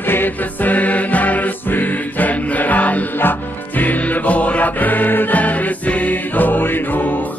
arbetesöner slutänder alla till våra bröder i syd och i nord.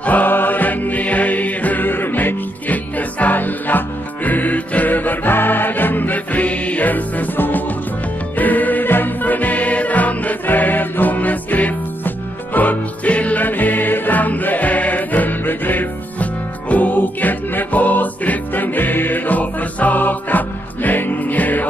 Hören ni ej hur mäktigt det skalla ut över världen befrielsens ord. Ur den förnedrande trädomens skrift upp till en hedrande ädel bedrift. Boket med påskrift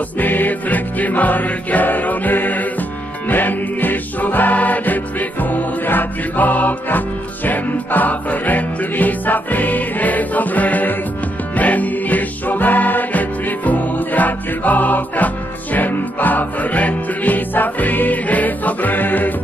oss nedtryckt i mörker och nöd. Människovärdet vi fordrar tillbaka kämpa för rättvisa, frihet och bröd. Människovärdet vi fordrar tillbaka kämpa för rättvisa, frihet och bröd.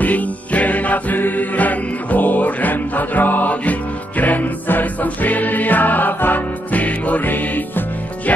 Icke naturen hårdhänt har dragit gränser som skilja fattig och rik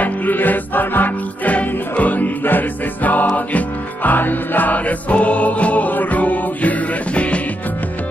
hjärtlöst har makten under sig slagit alla dess vågor rovdjuret med.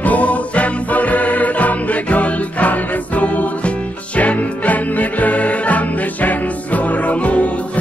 Mot den förödande guldkalven stod kämpen med glödande känslor och mod.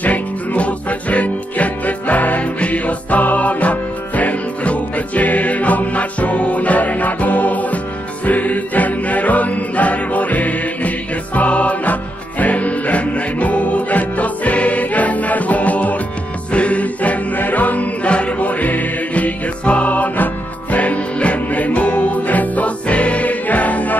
Käckt mot förtrycket ett värn vi oss tala, fältropet genom nationerna går.